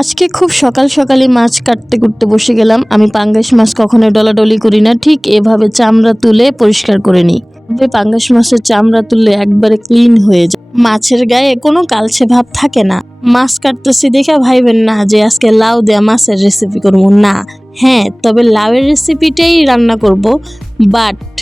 আজকে খুব সকাল সকালে মাছ কাটতে কুটতে বসে গেলাম। আমি পাঙ্গাস মাছ কখনো ডলাডলি করি না। ঠিক এভাবে চামড়া তুলে পরিষ্কার করে নিই। এভাবে পাঙ্গাস মাছের চামড়া তুললে একবারে ক্লিন হয়ে যায়। মাছের গায়ে কোনো কালচে ভাব থাকে না। মাছ কাটতেছি দেখে ভাইবেন না যে আজকে লাউ দেয়া মাছের রেসিপি করব। না। হ্যাঁ তবে লাউয়ের রেসিপিটাই রান্না করব। বাট,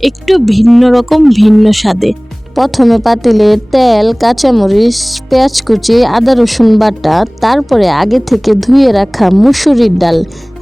একটু ভিন্ন রকম, ভিন্ন স্বাদে। প্রথমে পাতিলে তেল, কাঁচামরিচ পেঁয়াজ কুচি আদা রসুন বাটা, তারপরে আগে থেকে ধুয়ে রাখা মুসুরির ডাল।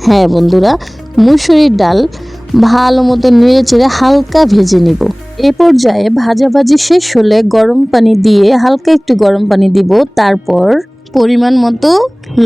হ্যাঁ বন্ধুরা, মুসুরির ডাল ভালো মতো নেড়ে চেড়ে হালকা ভেজে নিব। এ পর্যায়ে ভাজাভাজি শেষ হলে গরম পানি দিয়ে হালকা একটু গরম পানি দিব। তারপর পরিমাণ মতো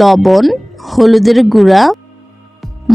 লবণ, হলুদের গুঁড়া,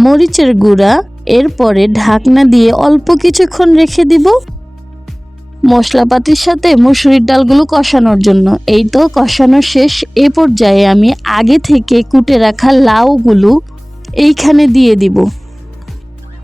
মরিচের গুঁড়া, এরপরে ঢাকনা দিয়ে অল্প কিছুক্ষণ রেখে দিব। মশলাপাতির সাথে মুসুরির ডালগুলো কষানোর জন্য। এই তো কষানো শেষ। এ পর্যায়ে আমি আগে থেকে কুটে রাখা লাউগুলো এইখানে দিয়ে দিব।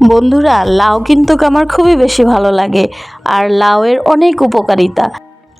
বন্ধুরা লাউ কিন্তু আমার খুবই বেশি ভালো লাগে আর লাউয়ের অনেক উপকারিতা।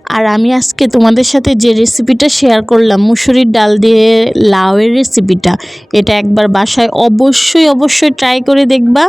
আর আমি আজকে তোমাদের সাথে যে রেসিপিটা শেয়ার করলাম মুসুরির ডাল দিয়ে লাউয়ের রেসিপিটা এটা একবার বাসায় অবশ্যই অবশ্যই ট্রাই করে দেখবা।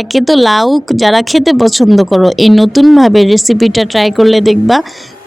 একে তো লাউ যারা খেতে পছন্দ করো, এই নতুনভাবে রেসিপিটা ট্রাই করলে দেখবা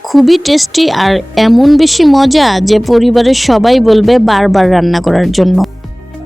খুবই টেস্টি আর এমন বেশি মজা যে পরিবারের সবাই বলবে বারবার রান্না করার জন্য।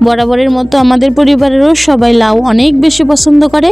বরাবরের মতো আমাদের পরিবারেরও সবাই লাউ অনেক বেশি পছন্দ করে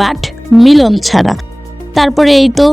বাট মিলন ছাড়া। তারপরে এই তো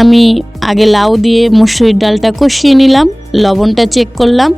আমি আগে লাউ দিয়ে মুসুরির ডালটা কষিয়ে নিলাম, লবণটা চেক করলাম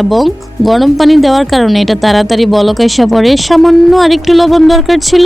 এবং গরম পানি দেওয়ার কারণে এটা তাড়াতাড়ি বলক এসে পড়ে, সামান্য আরেকটু লবণ দরকার ছিল।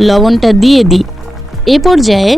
লবণটা দিয়ে দিই। এ পর্যায়ে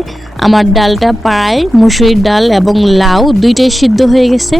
আমার ডালটা প্রায় মুসুরির ডাল এবং লাউ দুইটাই সিদ্ধ হয়ে গেছে।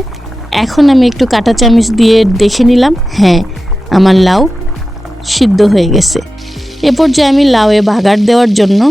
এখন আমি একটু কাঁটা চামচ দিয়ে দেখে নিলাম হ্যাঁ আমার লাউ সিদ্ধ হয়ে গেছে। এ পর্যায়ে আমি লাউয়ে ভাগার দেওয়ার জন্য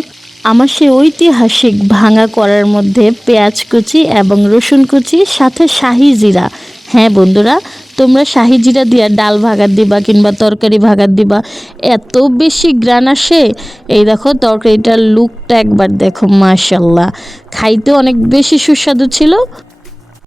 আমার সেই ঐতিহাসিক ভাঙা করার মধ্যে পেঁয়াজ কুচি এবং রসুন কুচি, সাথে শাহি জিরা। হ্যাঁ বন্ধুরা তোমরা শাহি জিরা দিয়া ডাল ভাগার দিবা কিংবা তরকারি ভাগার দিবা, এত বেশি গ্রান আসে? এই দেখো তরকারিটার লুকটা একবার দেখো মাশাল্লাহ খাইতে অনেক বেশি সুস্বাদু ছিল।